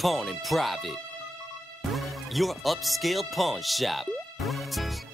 Pawn in private. Your upscale pawn shop.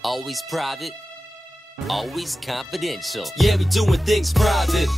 Always private, always confidential. Yeah, we doing things private.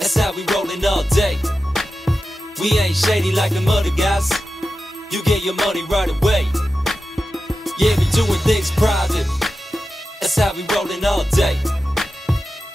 That's how we rollin' all day. We ain't shady like them other guys. You get your money right away. Yeah, we doing things private. That's how we rollin' all day.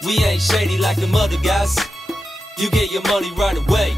We ain't shady like them other guys. You get your money right away.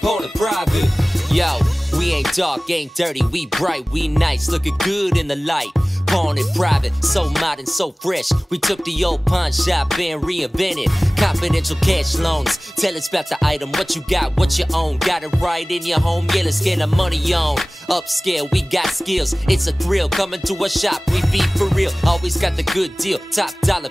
Pawn in private. Yo, we ain't dark, ain't dirty, we bright, we nice, looking good in the light. Pawn in private, so modern, so fresh. We took the old pawn shop and reinvented. Confidential cash loans. Tell us about the item, what you got, what you own. Got it right in your home, yeah, let's get the money on. Upscale, we got skills. It's a thrill coming to a shop, we be for real. Always got the good deal, top dollar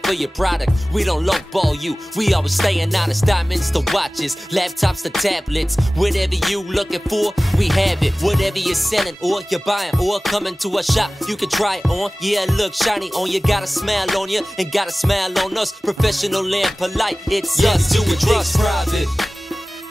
for your product. We don't lowball you, we always staying honest. Diamonds to watches, laptops to tablets. Whatever you looking for, we have it. Whatever you're selling or you're buying or coming to a shop, you can try it on. Yeah, look shiny on you, got a smile on you, and got a smile on us. Professional and polite, it's Yeah, us. doing Trust private.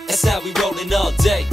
That's how we rollin' all day.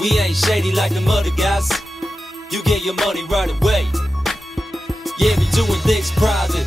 We ain't shady like the other guys. You get your money right away. Yeah, we doing things private.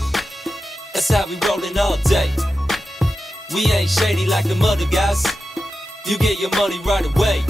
That's how we rollin' all day. We ain't shady like the other guys. You get your money right away.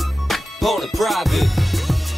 In private.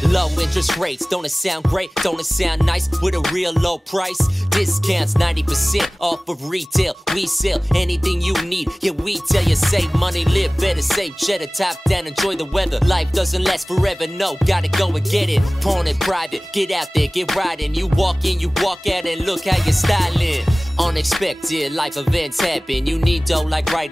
Low interest rates, don't it sound great? Don't it sound nice with a real low price? Discounts 90% off of retail. We sell anything you need. Yeah, we tell you save money, live better, save cheddar, top down, enjoy the weather. Life doesn't last forever, no, gotta go and get it. Pawn in private, get out there, get riding. You walk in, you walk out, and look how you're styling. Unexpected life events happen. You need dough like right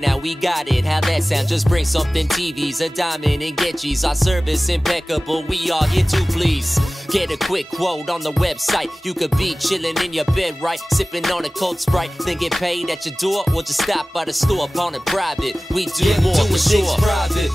now, we got it. How that sound? Just bring something TVs, a diamond, and get cheese. Our service impeccable, we are here to please. Get a quick quote on the website. You could be chilling in your bed, right? Sipping on a cold sprite, then get paid at your door, or just stop by the store upon it private. We do Yeah, we more for sure. private.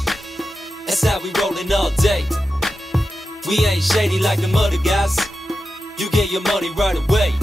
That's how we rollin' all day. We ain't shady like the other guys. You get your money right away.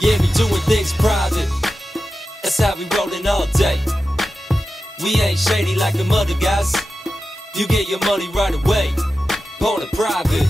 Yeah, we doing things private. That's how we rollin' all day. We ain't shady like them other guys. You get your money right away. Pawn in private.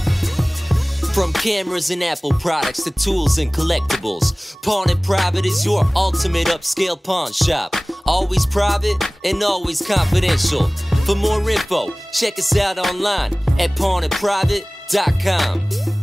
From cameras and Apple products to tools and collectibles, Pawn and Private is your ultimate upscale pawn shop. Always private and always confidential. For more info, check us out online at pawnandprivate.com.